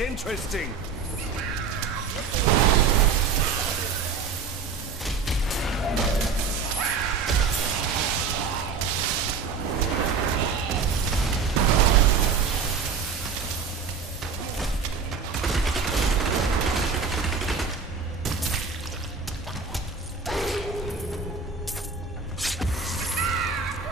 interesting.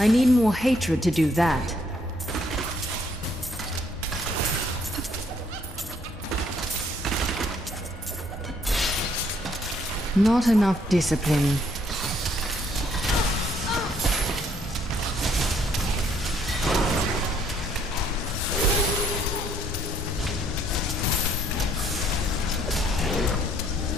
I need more hatred to do that. Not enough discipline.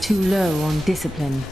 Too low on discipline.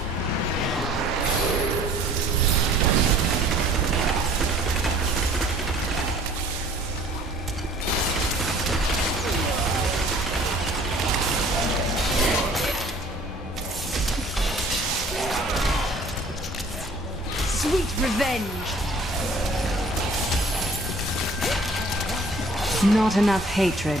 Not enough hatred.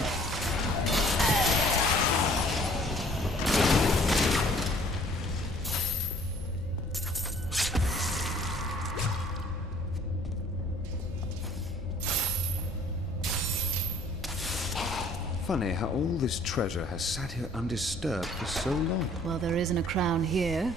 Funny how all this treasure has sat here undisturbed for so long. Well, there isn't a crown here.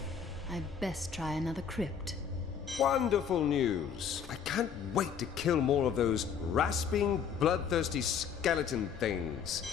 I'd best try another crypt. Wonderful news. I can't wait to kill more of those rasping, bloodthirsty skeleton things.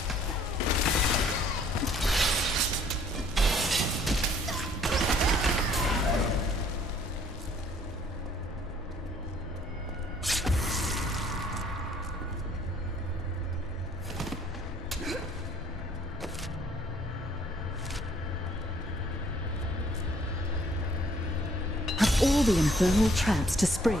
All the infernal traps to spring.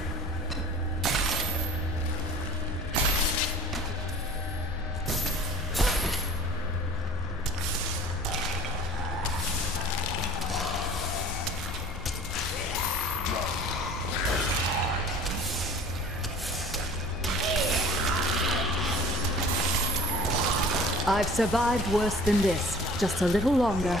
I've survived worse than this. Just a little longer.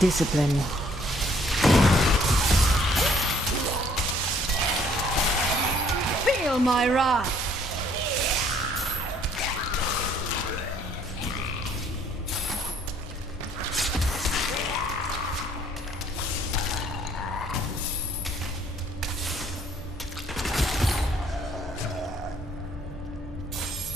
Discipline. Feel my wrath!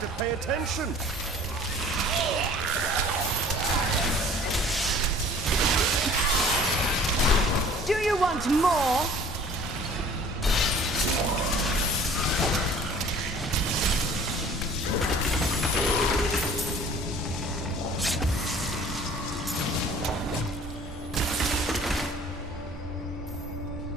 To pay attention.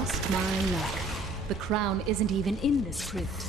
Just my luck. The crown isn't even in this crypt.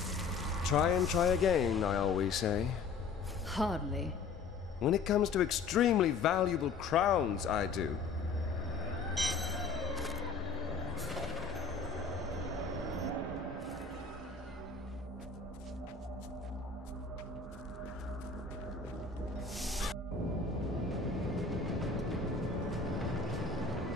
Try and try again, I always say. Hardly. When it comes to extremely valuable crowns, I do.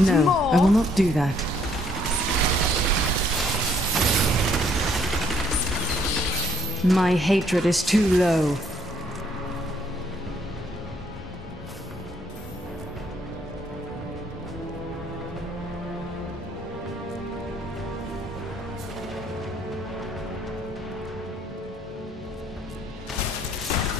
No, more? I will not do that. My hatred is too low.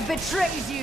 Betrays you!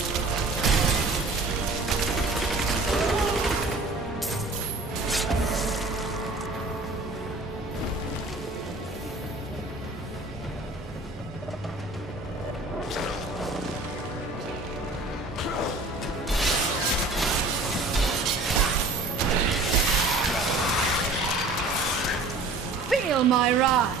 My wrath!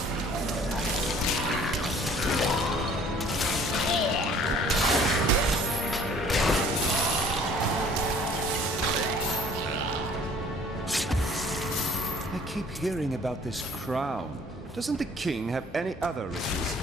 I keep hearing about this crown. Doesn't the king have any other riches?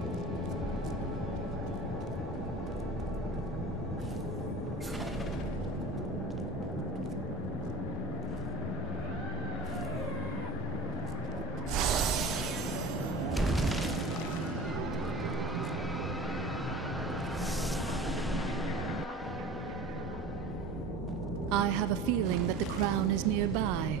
I have a feeling that the crown is nearby.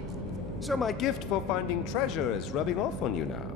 So my gift for finding treasure is rubbing off on you now.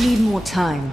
Need more time.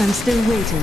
I'm still waiting.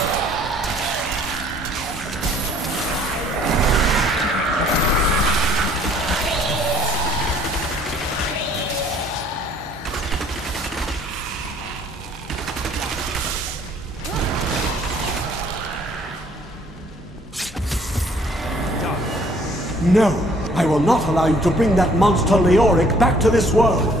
No, I will not allow you to bring that monster Leoric back to this world.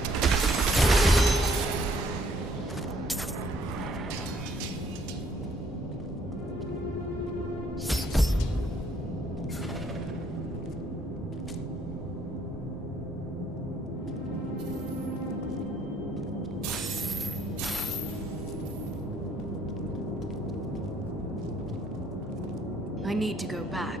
Need to go back.